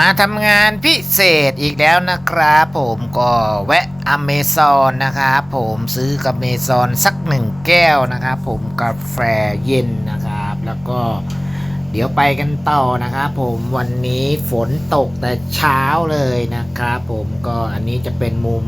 มาทำงานพิเศษอีกแล้วนะครับผมก็แวะอเมซอนนะครับผมซื้อกาเมซอนสักหนึ่งแก้วนะครับผมกาแฟเย็นนะครับ แล้วก็เดี๋ยวไปกันต่อนะครับผมวันนี้ฝนตกแต่เช้าเลยนะครับผมก็อันนี้จะเป็นมุม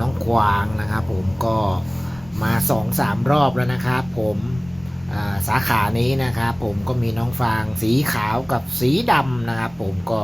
น้องกวางนะครับผมก็มาสองสามรอบแล้วนะครับผม สาขานี้นะครับผมก็มีน้องฟางสีขาวกับสีดำนะครับ ผมก็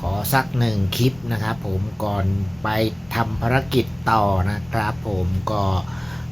ขอสักหนึ่งคลิปนะครับผมก่อนไปทำภารกิจต่อนะครับ ผมก็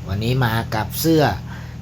วันนี้มากับเสื้อ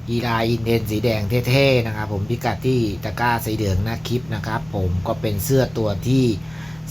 กีฬาอินเทนสีแดงเท่ๆนะครับ ผมพิกัดที่ตะกร้าสีเหลืองหน้าคลิปนะครับ ผมก็เป็นเสื้อตัวที่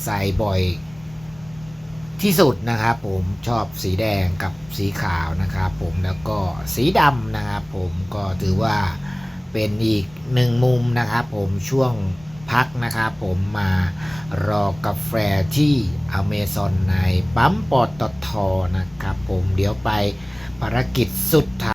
ใส่บ่อย ที่สุดนะครับผมชอบสีแดงกับสีขาวนะครับผมแล้วก็สีดำนะครับผมก็ถือว่าเป็นอีกหนึ่งมุมนะครับผมช่วงพักนะครับผมมารอกาแฟที่อเมซอนในปั๊มปตทนะครับผมเดี๋ยวไปภารกิจสุดท้าย